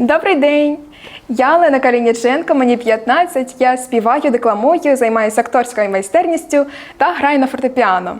Добрий день! Я Лена Калініченко, мені 15. Я співаю, декламую, займаюся акторською майстерністю та граю на фортепіано.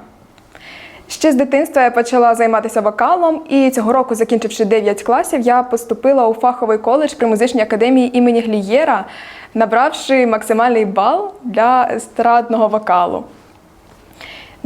Ще з дитинства я почала займатися вокалом, і цього року, закінчивши 9 класів, я поступила у фаховий коледж при музичній академії імені Глієра, набравши максимальний бал для естрадного вокалу.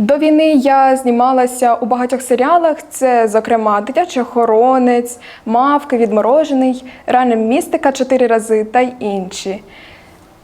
До війни я знімалася у багатьох серіалах. Це, зокрема, Дитячий охоронець, Мавки, Відморожений, Реальна містика чотири рази та й інші.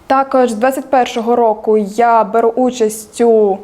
Також з 21-го року я беру участь у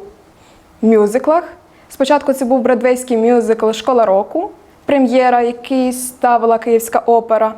мюзиклах. Спочатку це був бродвейський мюзикл Школа року, прем'єра, який ставила Київська опера.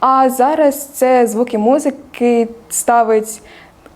А зараз це звуки музики ставить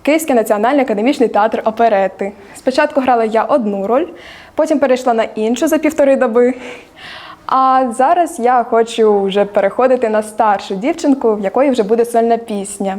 Київський національний академічний театр оперети. Спочатку грала я одну роль, потім перейшла на іншу за півтори доби. А зараз я хочу вже переходити на старшу дівчинку, в якої вже буде сольна пісня.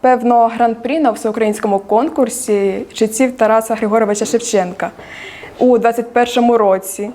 Певно, гран-прі на всеукраїнському конкурсі читців Тараса Григоровича Шевченка у 21-му році.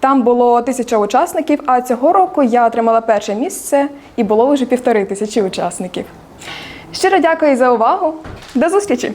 Там було тисяча учасників, а цього року я отримала перше місце і було вже півтори тисячі учасників. Щиро дякую за увагу. До зустрічі!